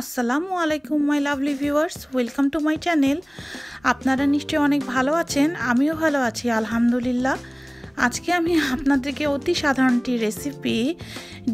আসসালামু আলাইকুম my lovely viewers welcome to my channel আপনারা নিশ্চয়ই অনেক ভালো আছেন, আমিও ভালো আছি, আলহামদুলিল্লাহ। আজকে আমি আপনাদেরকে অতি সাধারণটি রেসিপি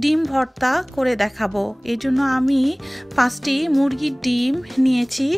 ডিম ভর্তা করে দেখাবো। এই জন্য আমি পাঁচটি মুরগির ডিম নিয়েছি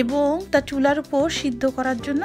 এবং তা চুলার উপর সিদ্ধ করার জন্য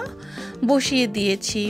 বসিয়ে দিয়েছি।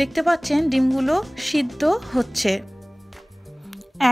দেখতে পাচ্ছেন, ডিমগুলো সিদ্ধ হচ্ছে।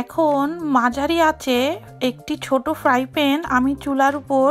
এখন মাঝারি আছে একটি ছোট ফ্রাই প্যান আমি চুলার উপর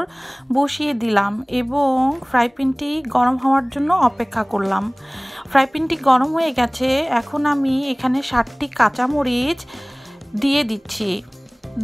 বসিয়ে দিলাম এবং ফ্রাই প্যানটি গরম হওয়ার জন্য অপেক্ষা করলাম। ফ্রাই প্যানটি গরম হয়ে গেছে, এখন আমি এখানে ষাটটি কাঁচামরিচ দিয়ে দিচ্ছি।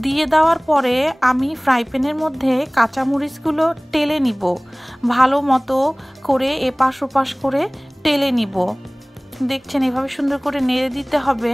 দিয়ে দেওয়ার পরে আমি ফ্রাই প্যানের মধ্যে কাঁচামরিচগুলো টেলে নিব। ভালো মতো করে এপাশ ওপাশ করে টেলে নিব। দেখছেন এভাবে সুন্দর করে নেড়ে দিতে হবে।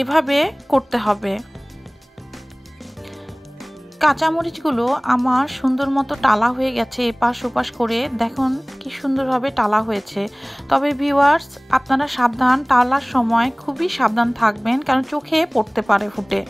এভাবে করতে হবে। কাঁচামরিচগুলো আমার সুন্দর মতো টালা হয়ে গেছে এপাশ ওপাশ করে। দেখুন কি সুন্দরভাবে টালা হয়েছে। তবে ভিউয়ার্স আপনারা সাবধান, টালার সময় খুবই সাবধান থাকবেন কারণ চোখে পড়তে পারে ফুটে।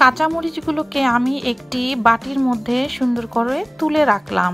কাঁচামরিচগুলোকে আমি একটি বাটির মধ্যে সুন্দর করে তুলে রাখলাম।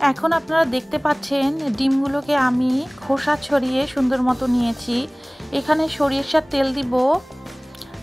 এখন আপনারা দেখতে পাচ্ছেন ডিমগুলোকে আমি খোসা ছড়িয়ে সুন্দর মতো নিয়েছি। এখানে সরিষার তেল দিব।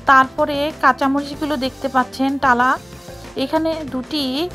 তারপরে কাঁচামরিচগুলো দেখতে পাচ্ছেন, টালা। এখানে দুটি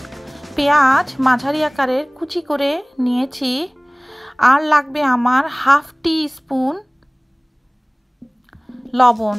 পেঁয়াজ মাঝারি আকারের কুচি করে নিয়েছি। আর লাগবে আমার হাফ টি স্পুন লবণ।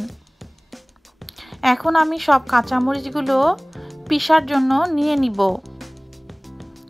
এখন আমি সব কাঁচামরিচগুলো পিসার জন্য নিয়ে নিব।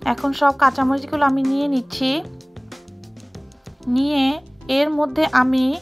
এখন সব কাঁচামরিচগুলো আমি নিয়ে নিচ্ছি। নিয়ে এর মধ্যে আমি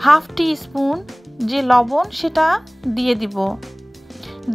হাফ টি স্পুন যে লবণ সেটা দিয়ে দিব।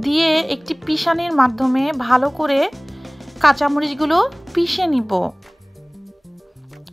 দিয়ে একটি পিসানির মাধ্যমে ভালো করে কাঁচামরিচগুলো পিষে নিব।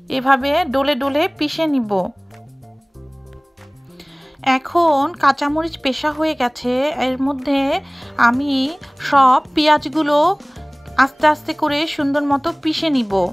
এভাবে ডলে ডলে পিষে নিব। এখন কাঁচামরিচ পেশা হয়ে গেছে। এর মধ্যে আমি সব পেঁয়াজগুলো আস্তে আস্তে করে সুন্দর মতো পিষে নিব।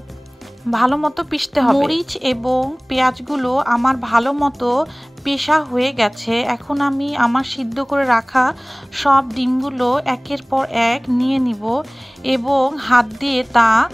ভালো মতো পিষতে হবে। মরিচ এবং পেঁয়াজগুলো আমার ভালো মতো পেশা হয়ে গেছে। এখন আমি আমার সিদ্ধ করে রাখা সব ডিমগুলো একের পর এক নিয়ে নিব এবং হাত দিয়ে তা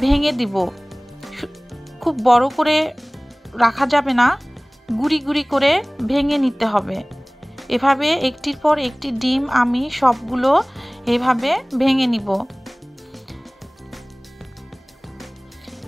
ভেঙে দিব। খুব বড় করে রাখা যাবে না, গুড়ি গুড়ি করে ভেঙে নিতে হবে। এভাবে একটির পর একটি ডিম আমি সবগুলো এভাবে ভেঙে নিব।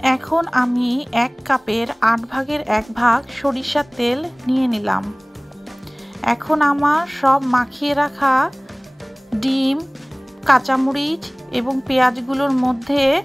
এখন আমি এক কাপের আট ভাগের এক ভাগ সরিষার তেল নিয়ে নিলাম। এখন আমার সব মাখিয়ে রাখা ডিম, কাঁচামরিচ এবং পেঁয়াজগুলোর মধ্যে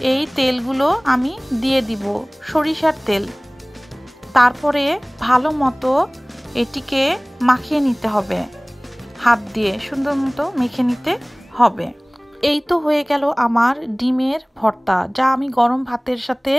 এই তেলগুলো আমি দিয়ে দিব, সরিষার তেল। তারপরে ভালো মতো এটিকে মাখিয়ে নিতে হবে। হাত দিয়ে সুন্দর মতো মেখে নিতে হবে। এই তো হয়ে গেল আমার ডিমের ভর্তা, যা আমি গরম ভাতের সাথে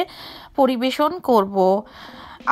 পরিবেশন করব।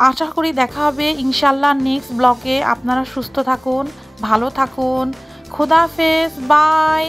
আশা করি দেখা হবে ইনশাল্লাহ নেক্সট ব্লগে আপনারা সুস্থ থাকুন, ভালো থাকুন। খুদাফেজ বাই